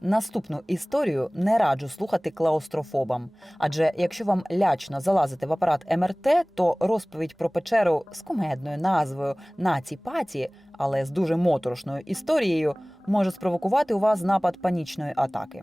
Наступну історію не раджу слухати клаустрофобам. Адже якщо вам лячно залазити в апарат МРТ, то розповідь про печеру з кумедною назвою Наці Паті, але з дуже моторошною історією, може спровокувати у вас напад панічної атаки.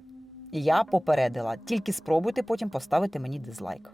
Я попередила, тільки спробуйте потім поставити мені дизлайк.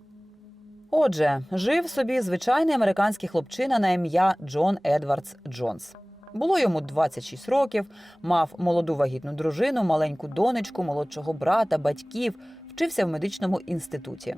Отже, жив собі звичайний американський хлопчина на ім'я Джон Едвардс Джонс. Було йому 26 років, мав молоду вагітну дружину, маленьку донечку, молодшого брата, батьків, вчився в медичному інституті.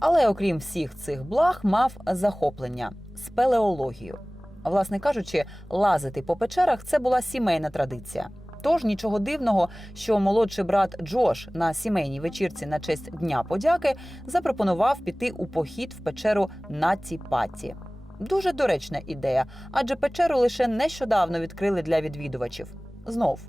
Але окрім всіх цих благ, мав захоплення спелеологію. Власне кажучи, лазити по печерах це була сімейна традиція. Тож нічого дивного, що молодший брат Джош на сімейній вечірці на честь Дня подяки запропонував піти у похід в печеру Наці Паті. Дуже доречна ідея, адже печеру лише нещодавно відкрили для відвідувачів. Знов.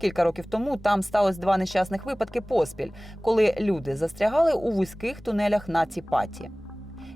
Кілька років тому там сталося два нещасних випадки поспіль, коли люди застрягали у вузьких тунелях Наці Паті.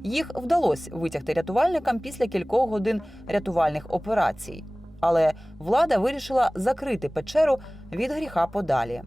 Їх вдалося витягти рятувальникам після кількох годин рятувальних операцій. Але влада вирішила закрити печеру від гріха подалі.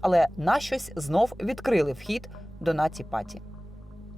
Але нащось знов відкрили вхід до Наці Паті.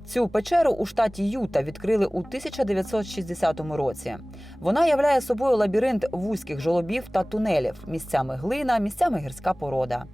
Цю печеру у штаті Юта відкрили у 1960 році. Вона являє собою лабіринт вузьких жолобів та тунелів, місцями глина, місцями гірська порода.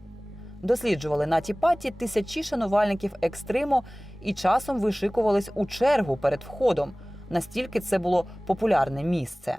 Досліджували на паті тисячі шанувальників екстриму і часом вишикувались у чергу перед входом. Настільки це було популярне місце.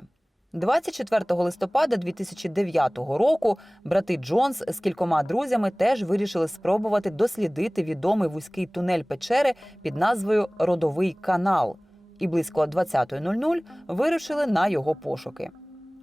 24 листопада 2009 року брати Джонс з кількома друзями теж вирішили спробувати дослідити відомий вузький тунель печери під назвою Родовий канал. І близько 20.00 вирушили на його пошуки.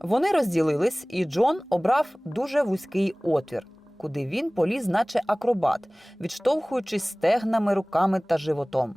Вони розділились, і Джон обрав дуже вузький отвір, куди він поліз, наче акробат, відштовхуючись стегнами, руками та животом.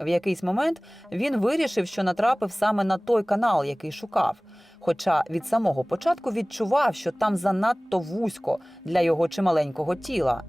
В якийсь момент він вирішив, що натрапив саме на той канал, який шукав. Хоча від самого початку відчував, що там занадто вузько для його чималенького тіла.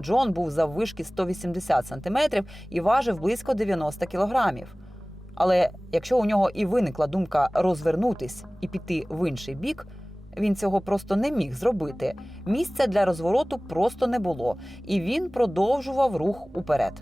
Джон був заввишки 180 сантиметрів і важив близько 90 кілограмів. Але якщо у нього і виникла думка розвернутись і піти в інший бік, він цього просто не міг зробити. Місця для розвороту просто не було, і він продовжував рух уперед.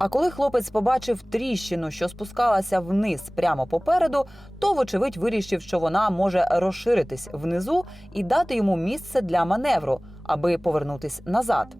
А коли хлопець побачив тріщину, що спускалася вниз прямо попереду, то, вочевидь, вирішив, що вона може розширитись внизу і дати йому місце для маневру, аби повернутись назад.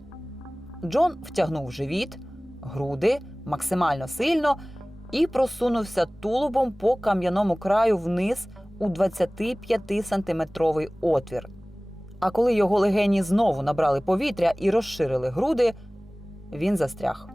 Джон втягнув живіт, груди максимально сильно і просунувся тулубом по кам'яному краю вниз у 25-сантиметровий отвір. А коли його легені знову набрали повітря і розширили груди, він застряг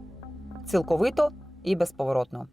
цілковито і безповоротно.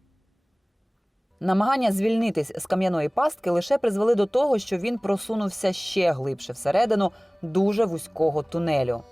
Намагання звільнитись з кам'яної пастки лише призвели до того, що він просунувся ще глибше всередину дуже вузького тунелю.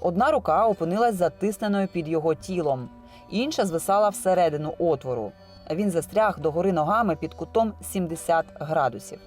Одна рука опинилась затисненою під його тілом, інша звисала всередину отвору. Він застряг догори ногами під кутом 70 градусів.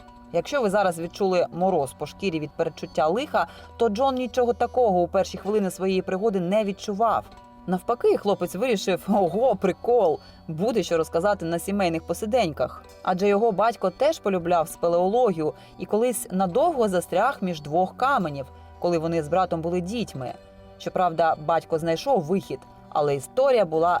Якщо ви зараз відчули мороз по шкірі від передчуття лиха, то Джон нічого такого у перші хвилини своєї пригоди не відчував. Навпаки, хлопець вирішив: ого, прикол, буде що розказати на сімейних посиденьках. Адже його батько теж полюбляв спелеологію і колись надовго застряг між двох каменів, коли вони з братом були дітьми. Щоправда, батько знайшов вихід, але історія була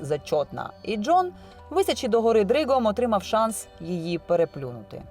зачотна. І Джон, висячи до гори дригом, отримав шанс її переплюнути.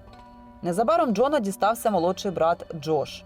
Незабаром Джона дістався молодший брат Джош.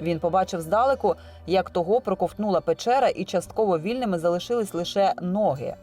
Він побачив здалеку, як того проковтнула печера, і частково вільними залишились лише ноги.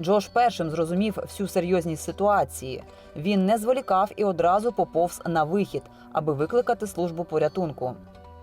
Джош першим зрозумів всю серйозність ситуації. Він не зволікав і одразу поповз на вихід, аби викликати службу порятунку.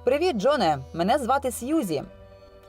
Привіт, Джоне! Мене звати Сьюзі.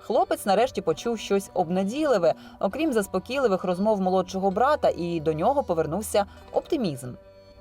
Хлопець нарешті почув щось обнадійливе, окрім заспокійливих розмов молодшого брата, і до нього повернувся оптимізм.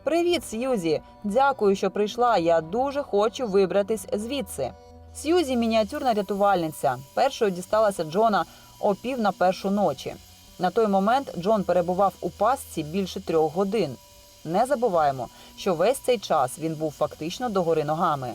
Привіт, Сьюзі! Дякую, що прийшла. Я дуже хочу вибратись звідси. Сьюзі мініатюрна рятувальниця. Першою дісталася Джона о пів на першу ночі. На той момент Джон перебував у пастці більше трьох годин. Не забуваємо, що весь цей час він був фактично догори ногами.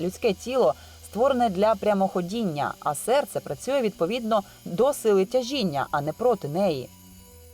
Людське тіло створене для прямоходіння, а серце працює відповідно до сили тяжіння, а не проти неї.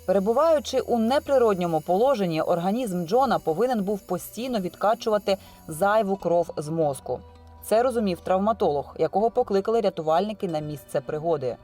Перебуваючи у неприродньому положенні, організм Джона повинен був постійно відкачувати зайву кров з мозку. Це розумів травматолог, якого покликали рятувальники на місце пригоди.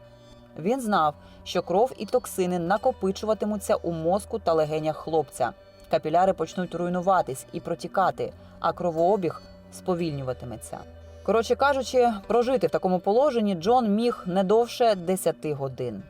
Він знав, що кров і токсини накопичуватимуться у мозку та легенях хлопця. Капіляри почнуть руйнуватись і протікати, а кровообіг сповільнюватиметься. Коротше кажучи, прожити в такому положенні Джон міг не довше 10 годин.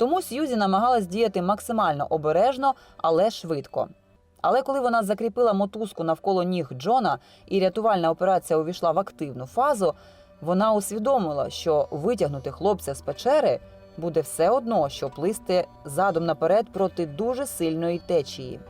Тому Сьюзі намагалась діяти максимально обережно, але швидко. Але коли вона закріпила мотузку навколо ніг Джона і рятувальна операція увійшла в активну фазу, вона усвідомила, що витягнути хлопця з печери буде все одно, що плисти задом наперед проти дуже сильної течії.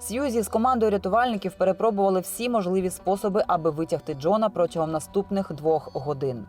Сьюзі з командою рятувальників перепробували всі можливі способи, аби витягти Джона протягом наступних двох годин.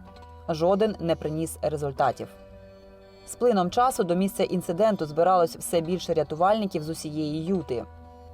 Жоден не приніс результатів. З плином часу до місця інциденту збиралось все більше рятувальників з усієї юти.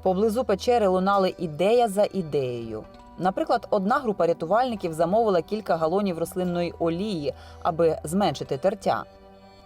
Поблизу печери лунали ідея за ідеєю. Наприклад, одна група рятувальників замовила кілька галонів рослинної олії, аби зменшити тертя.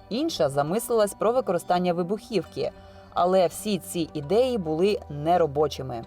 Інша замислилась про використання вибухівки, але всі ці ідеї були неробочими.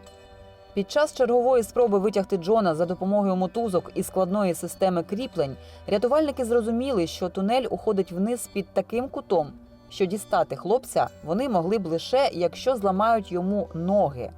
Під час чергової спроби витягти Джона за допомогою мотузок і складної системи кріплень, рятувальники зрозуміли, що тунель уходить вниз під таким кутом, що дістати хлопця вони могли б лише якщо зламають йому ноги.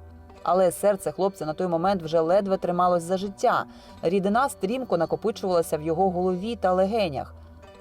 Але серце хлопця на той момент вже ледве трималось за життя. Рідина стрімко накопичувалася в його голові та легенях.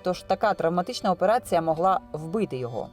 Тож така травматична операція могла вбити його.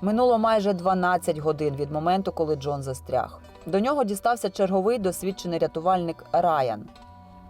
Минуло майже 12 годин від моменту, коли Джон застряг. До нього дістався черговий досвідчений рятувальник Райан.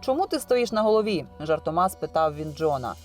Чому ти стоїш на голові? жартома спитав він Джона.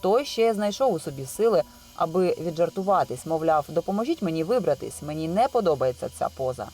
Той ще знайшов у собі сили, аби віджартуватись, мовляв, допоможіть мені вибратись, мені не подобається ця поза.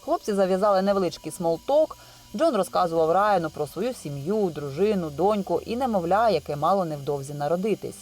Хлопці зав'язали невеличкий смолток. Джон розказував Райану про свою сім'ю, дружину, доньку і немовля, яке мало невдовзі народитись.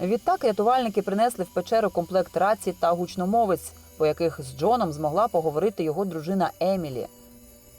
Відтак рятувальники принесли в печеру комплект рацій та гучномовець, по яких з Джоном змогла поговорити його дружина Емілі.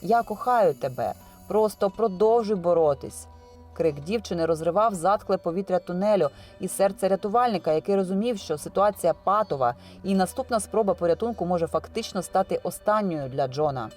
Я кохаю тебе, просто продовжуй боротись. Крик дівчини розривав заткле повітря тунелю і серце рятувальника, який розумів, що ситуація патова, і наступна спроба порятунку може фактично стати останньою для Джона.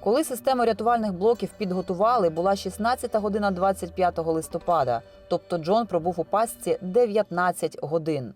Коли систему рятувальних блоків підготували, була 16 година 25 листопада, тобто Джон пробув у пастці 19 годин.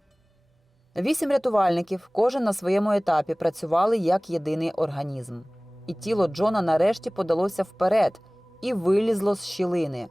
Вісім рятувальників, кожен на своєму етапі, працювали як єдиний організм. І тіло Джона нарешті подалося вперед і вилізло з щілини.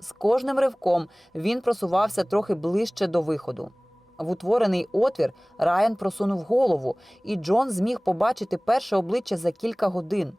З кожним ривком він просувався трохи ближче до виходу. В утворений отвір Райан просунув голову, і Джон зміг побачити перше обличчя за кілька годин.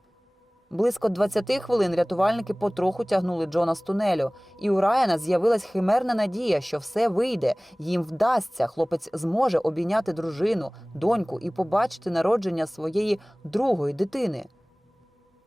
Близько 20 хвилин рятувальники потроху тягнули Джона з тунелю, і у Райана з'явилась химерна надія, що все вийде, їм вдасться. Хлопець зможе обійняти дружину, доньку і побачити народження своєї другої дитини.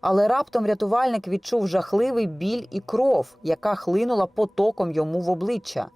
Але раптом рятувальник відчув жахливий біль і кров, яка хлинула потоком йому в обличчя.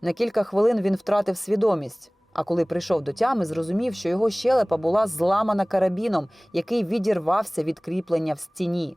На кілька хвилин він втратив свідомість. А коли прийшов до тями, зрозумів, що його щелепа була зламана карабіном, який відірвався від кріплення в стіні.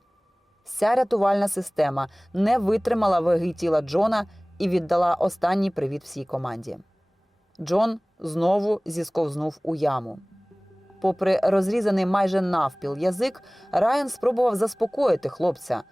Вся рятувальна система не витримала ваги тіла Джона і віддала останній привіт всій команді. Джон знову зісковзнув у яму. Попри розрізаний майже навпіл язик, Райан спробував заспокоїти хлопця.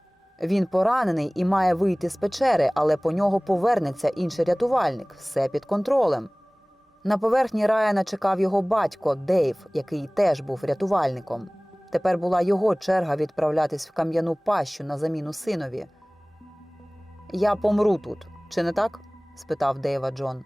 Він поранений і має вийти з печери, але по нього повернеться інший рятувальник. Все під контролем. На поверхні Райана чекав його батько Дейв, який теж був рятувальником. Тепер була його черга відправлятись в кам'яну пащу на заміну синові. Я помру тут, чи не так? спитав Дейва Джон.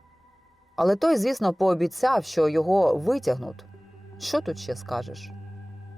Але той, звісно, пообіцяв, що його витягнуть. Що тут ще скажеш?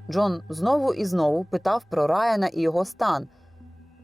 Джон знову і знову питав про Райана і його стан,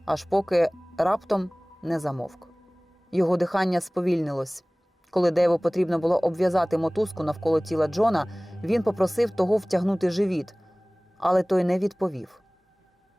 аж поки раптом не замовк. Його дихання сповільнилось. Коли Деву потрібно було обв'язати мотузку навколо тіла Джона, він попросив того втягнути живіт, але той не відповів.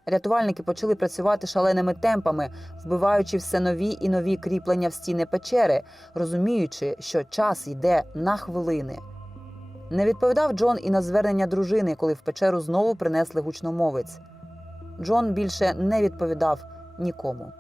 Рятувальники почали працювати шаленими темпами, вбиваючи все нові і нові кріплення в стіни печери, розуміючи, що час йде на хвилини. Не відповідав Джон і на звернення дружини, коли в печеру знову принесли гучномовець. Джон більше не відповідав нікому.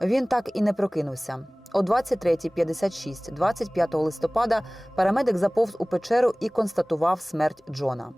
Він так і не прокинувся. О 23.56, 25 листопада, парамедик заповз у печеру і констатував смерть Джона.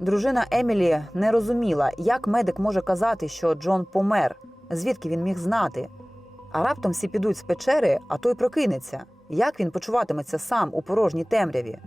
Дружина Емілі не розуміла, як медик може казати, що Джон помер. Звідки він міг знати? А раптом всі підуть з печери, а той прокинеться. Як він почуватиметься сам у порожній темряві?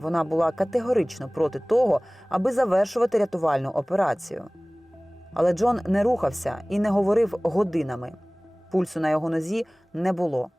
Вона була категорично проти того, аби завершувати рятувальну операцію. Але Джон не рухався і не говорив годинами. Пульсу на його нозі не було.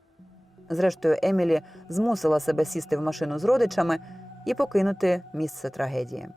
Зрештою, Емілі змусила себе сісти в машину з родичами і покинути місце трагедії.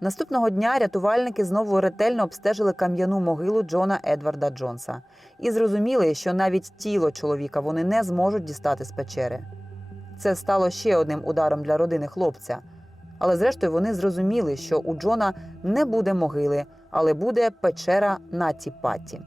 Наступного дня рятувальники знову ретельно обстежили кам'яну могилу Джона Едварда Джонса і зрозуміли, що навіть тіло чоловіка вони не зможуть дістати з печери. Це стало ще одним ударом для родини хлопця. Але зрештою вони зрозуміли, що у Джона не буде могили, але буде печера на Тіпаті.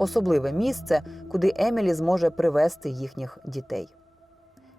Особливе місце, куди Емілі зможе привезти їхніх дітей.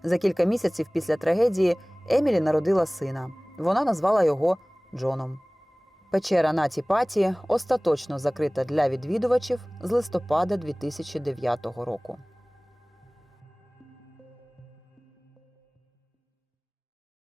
За кілька місяців після трагедії Емілі народила сина. Вона назвала його Джоном. Печера на Тіпаті остаточно закрита для відвідувачів з листопада 2009 року.